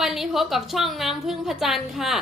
วันนี้พบกับช่องน้ำพึ่งพระจันทร์ค่ะ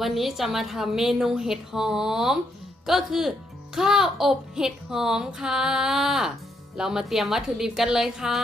วันนี้จะมาทำเมนูเห็ดหอม ก็คือข้าวอบเห็ดหอมค่ะ เรามาเตรียมวัตถุดิบกันเลยค่ะ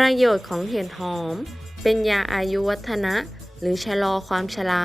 ประโยชน์ของเห็ดหอม เป็นยาอายุวัฒนะ หรือชะลอความชรา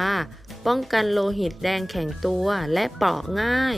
ป้องกันโลหิตแดงแข็งตัวและเปราะง่าย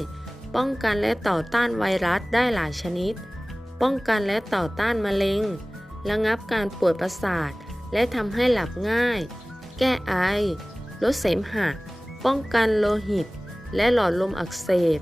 ป้องกันและต่อต้านไวรัสได้หลายชนิด ป้องกันและต่อต้านมะเร็ง ระงับการปวดประสาท และทำให้หลับง่าย แก้ไอ ลดเสมหะ ป้องกันโลหิต และหลอดลมอักเสบ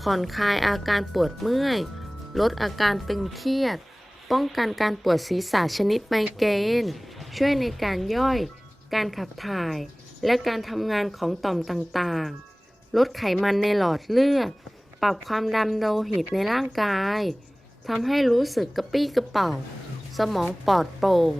ผ่อนคลายอาการปวดเมื่อย ลดอาการตึงเครียด ป้องกันการปวดศีรษะชนิดไมเกรน ช่วยในการย่อย การขับถ่าย และการทำงานของต่อมต่างๆ ลดไขมันในหลอดเลือด ปรับความดันโลหิตในร่างกายทำให้รู้สึกกระปี้กระเป๋า สมองปลอดโปร่ง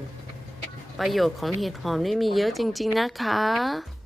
ประโยชน์ของเห็ดหอมนี่มีเยอะจริง ๆ นะคะ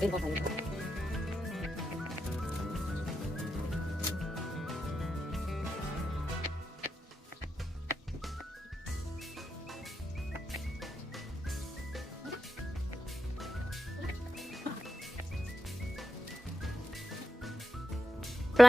ปร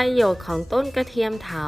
ะโยชน์ของต้นกระเทียมเถา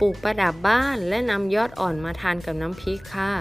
ปลูกประดับบ้านและนำยอดอ่อนมาทานกับน้ำพริกค่ะ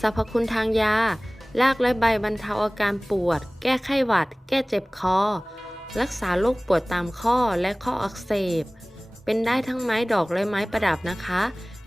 สรรพคุณทางยา รากและใบบรรเทาอาการปวด แก้ไข้หวัด แก้เจ็บคอ รักษาโรคปวดตามข้อและข้ออักเสบ เป็นได้ทั้งไม้ดอกและไม้ประดับนะคะ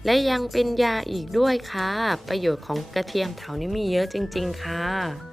และยังเป็นยาอีกด้วยค่ะ ประโยชน์ของกระเทียมเถานี่มีเยอะจริง ๆ ค่ะ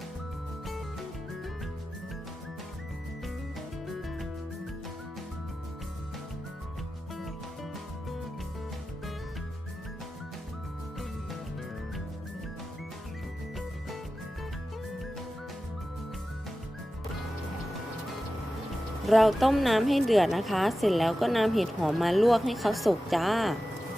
เราต้มน้ำให้เดือดนะคะ เสร็จแล้วก็นำเห็ดหอมมาลวกให้เขาสุกจ้า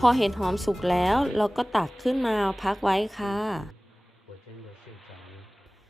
พอเห็ดหอมสุกแล้วเราก็ตักขึ้นมาพักไว้ค่ะ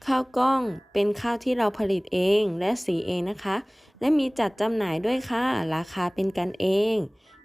ข้าวกล้องเป็นข้าวที่เราผลิตเองและสีเองนะคะ และมีจัดจำหน่ายด้วยค่ะ ราคาเป็นกันเอง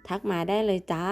ทักมาได้เลยจ้า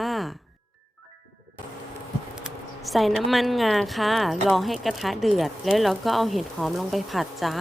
ใส่น้ำมันงาค่ะ รอให้กระทะเดือด แล้วเราก็เอาเห็ดหอมลงไปผัดจ้า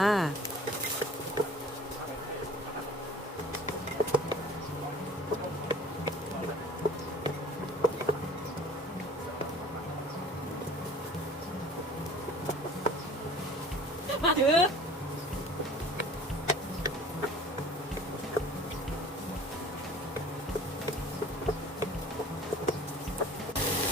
ถือ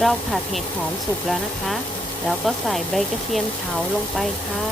เราผัดเห็ดหอมสุกแล้วนะคะ แล้วก็ใส่ใบกระเทียมเผาลงไปค่ะ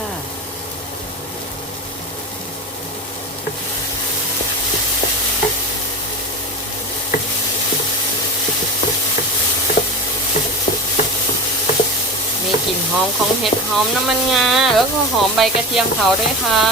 มี กลิ่นหอมของเห็ดหอมน้ำมันงา แล้วก็หอมใบกระเทียมเผาด้วยค่ะ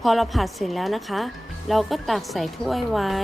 พอเราผัดเสร็จแล้วนะคะ เราก็ตักใส่ถ้วยไว้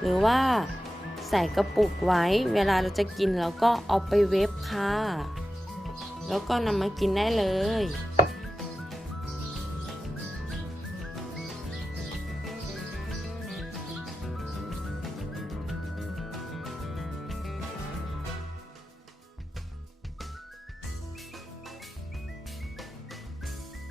หรือว่าใส่กระปุกไว้ เวลาเราจะกินเราก็เอาไปเวฟค่ะ แล้วก็นำมากินได้เลย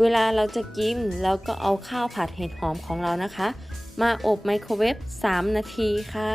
เวลาเราจะกินเราก็เอาข้าวผัดเห็ดหอมของเรานะคะ มาอบไมโครเวฟ 3 นาทีค่ะ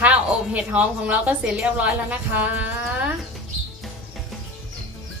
ข้าวอบเห็ดหอมของเราก็เสร็จเรียบร้อยแล้วนะคะ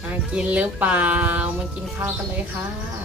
มากินหรือเปล่า มากินข้าวกันเลยค่ะ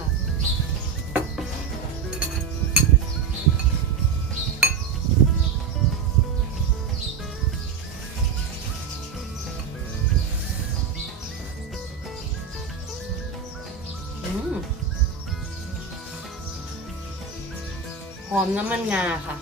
หอมน้ำมันงาค่ะ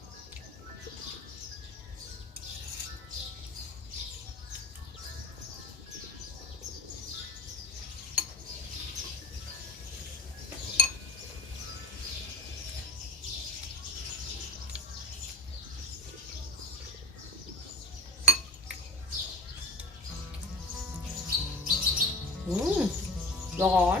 ร้อน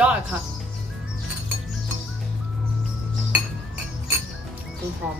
ยอดค่ะคุณหอม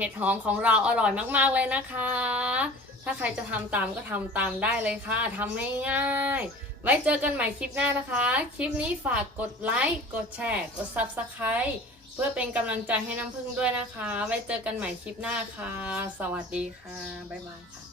เห็ดหอมของเราอร่อยมาก ๆ เลยนะคะ ถ้าใครจะทำตามก็ทำตามได้เลยค่ะทำง่ายๆ ไว้เจอกันใหม่คลิปหน้านะคะ คลิปนี้ฝากกดไลค์ กดแชร์ กด Subscribe เพื่อเป็นกำลังใจให้น้ำพึ่งด้วยนะคะ ไว้เจอกันใหม่คลิปหน้าค่ะ สวัสดีค่ะ บ๊ายบายค่ะ